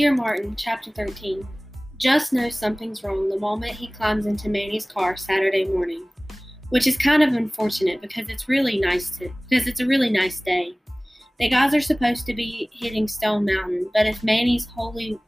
Dear Martin, Chapter 13. Jus knows something's wrong the moment he climbs into Manny's car Saturday morning, which is kind of unfortunate because it's really nice to because it's a really nice day. The guys are supposed to be hitting Stone Mountain, but if Manny's holy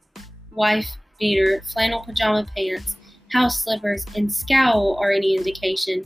wife beater, flannel pajama pants, house slippers, and scowl are any indication,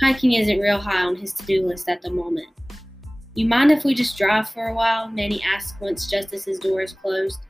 hiking isn't real high on his to-do list at the moment. You mind if we just drive for a while? Manny asks once Justyce's door is closed.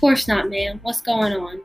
Course not, ma'am. What's going on?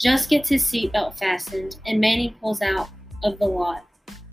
Jus gets his seatbelt fastened, and Manny pulls out of the lot.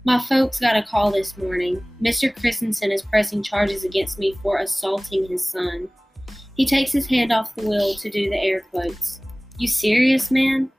My folks got a call this morning. Mr. Christensen is pressing charges against me for assaulting his son. He takes his hand off the wheel to do the air quotes. You serious, man?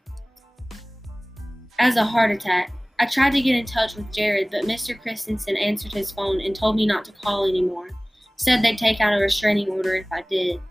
As a heart attack. I tried to get in touch with Jared, but Mr. Christensen answered his phone and told me not to call anymore. Said they'd take out a restraining order if I did.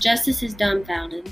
Justyce is dumbfounded.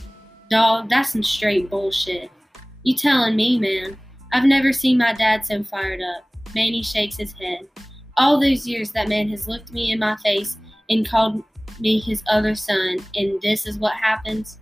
Dog, that's some straight bullshit. You telling me, man? I've never seen my dad so fired up. Manny shakes his head. All those years that man has looked me in my face and called me his other son, and this is what happens?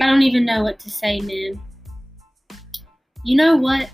I don't even know what to say, man. You know what?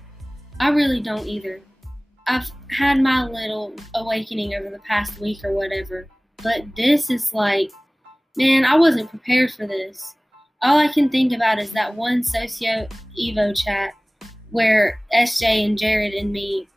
I really don't either. I've had my little awakening over the past week or whatever, but this is like, man, I wasn't prepared for this. All I can think about is that one socio Evo chat where SJ and Jared and me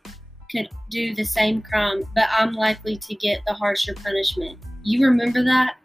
could do the same crime, but I'm likely to get the harsher punishment. You remember that?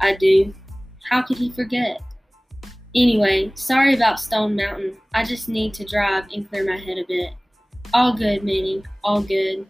I do. How could he forget? Anyway, sorry about Stone Mountain. I just need to drive and clear my head a bit. All good, Manny. All good.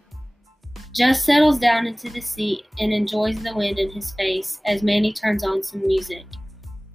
Jus settles down into the seat and enjoys the wind in his face as Manny turns on some music.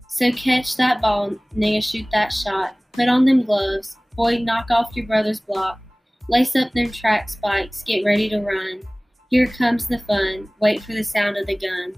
So catch that ball, nigga, shoot that shot. Put on them gloves. Boy, knock off your brother's block. Lace up them track spikes. Get ready to run. Here comes the fun. Wait for the sound of the gun.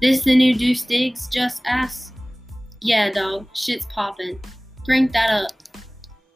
This the new Deuce Diggs? Jus ask. Yeah, dog, shit's poppin'. Crank that up.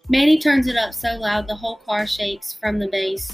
Manny turns it up so loud the whole car shakes from the bass.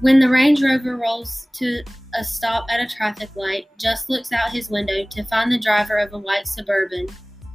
When the Range Rover rolls to a stop at a traffic light, Jus looks out his window to find the driver of a white Suburban.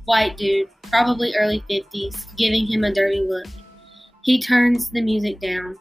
White dude, probably early 50s, giving him a dirty look. He turns the music down.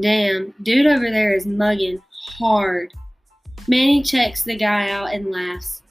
Damn, dude over there is mugging hard. Manny checks the guy out and laughs.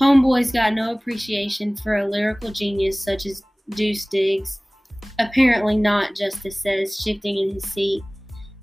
Homeboy's got no appreciation for a lyrical genius such as Deuce Diggs. Apparently not, Justyce says, shifting in his seat.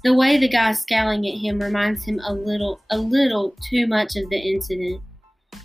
The way the guy's scowling at him reminds him a little, a little too much of the incident.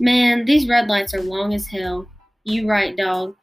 Man, these red lights are long as hell. You right, dog.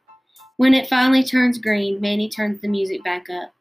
When it finally turns green, Manny turns the music back up.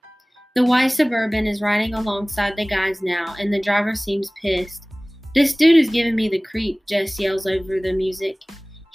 The white Suburban is riding alongside the guys now, and the driver seems pissed. This dude is giving me the creep, Jess yells over the music.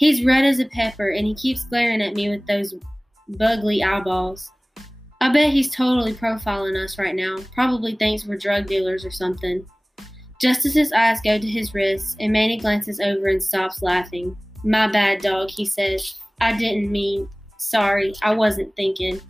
He's red as a pepper, and he keeps glaring at me with those bugly eyeballs. I bet he's totally profiling us right now. Probably thinks we're drug dealers or something. Justyce's eyes go to his wrists, and Manny glances over and stops laughing. My bad, dog, he says. I didn't mean. Sorry, I wasn't thinking.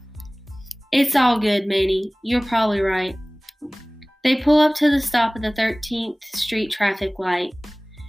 It's all good, Manny. You're probably right. They pull up to the stop at the 13th Street traffic light.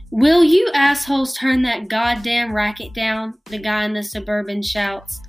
Will you assholes turn that goddamn racket down? The guy in the suburban shouts.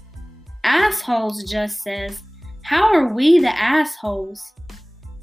Assholes, Jus says. How are we the assholes?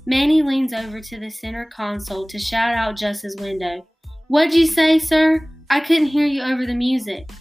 Manny leans over to the center console to shout out Jus's window. What'd you say, sir? I couldn't hear you over the music.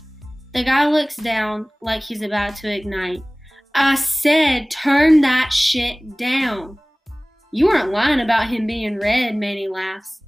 The guy looks down like he's about to ignite. I said turn that shit down. You weren't lying about him being red, Manny laughs.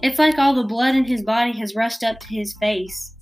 It's like all the blood in his body has rushed up to his face.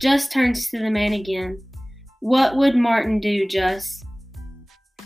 Jus turns to the man again. What would Martin do, Jus?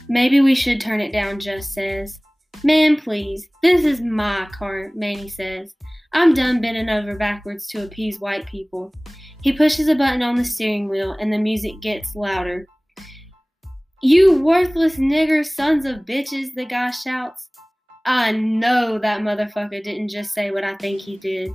Maybe we should turn it down, Jus says. Man, please, this is my car, Manny says. I'm done bending over backwards to appease white people. He pushes a button on the steering wheel and the music gets louder. You worthless nigger sons of bitches, the guy shouts. I know that motherfucker didn't just say what I think he did.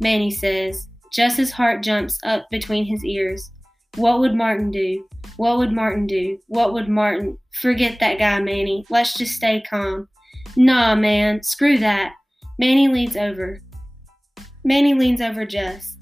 Manny says. Jus his heart jumps up between his ears. What would Martin do? What would Martin do? What would Martin? Forget that guy, Manny. Let's just stay calm. Nah, man. Screw that. Manny leans over. Manny leans over Jess.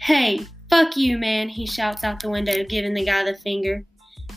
Hey, Fuck you, man, he shouts out the window, giving the guy the finger.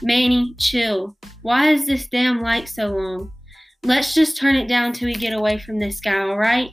Manny, chill. Why is this damn light so long? Let's just turn it down till we get away from this guy, alright?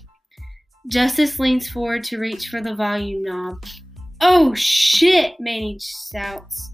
Justyce leans forward to reach for the volume knob. Oh shit, Manny shouts.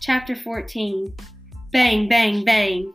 Chapter 14 Bang, bang, bang.